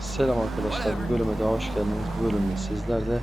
Selam arkadaşlar, bu bölüme de hoş geldiniz. Bu bölümde sizlerle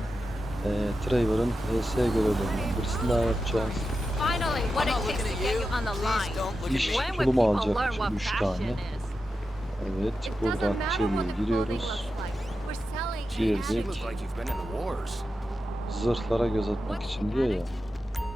e, Trevor'ın HS görevlerinden birisini daha yapacağız. İş tulumu what 3 passion tane. Evet, buradan içeriye giriyoruz. Girdik. Zırhlara göz atmak için diyor ya.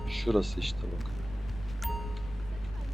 Şurası işte bak.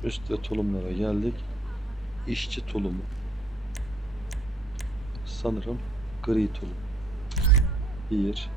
Üst ve tulumlara geldik. İşçi tulumu. Sanırım gri tulum. 1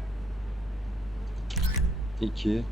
2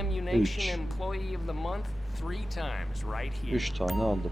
Ammunition Üç. Employee of the Month three times right here. 3 tane aldım.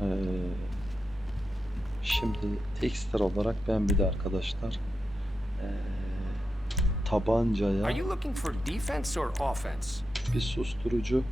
Ee, şimdi ekstra olarak ben bir de arkadaşlar ee, tabancaya bir susturucu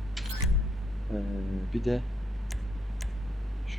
ee, bir de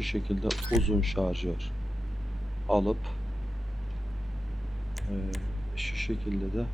şu şekilde uzun şarjör alıp ee, şu şekilde de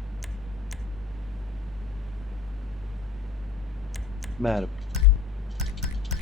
mermi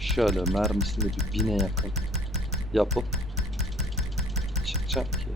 şöyle mermisini bir bine yakın yapıp çıkacağım ki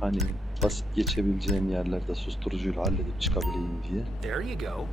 hani basit geçebileceğim yerlerde susturucuyla halledip çıkabileyim diye. There you go.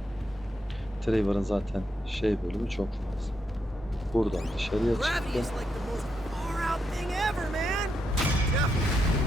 Trevor'ın zaten şey bölümü çok fazla. Buradan dışarıya Gravity çıktı. is like the most far out thing ever, man. Jeff,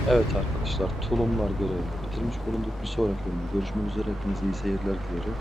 Evet arkadaşlar tulumlar görevini bitirmiş bulunduk. Bir sonraki bölümde görüşmek üzere. Hepinize iyi seyirler diliyorum.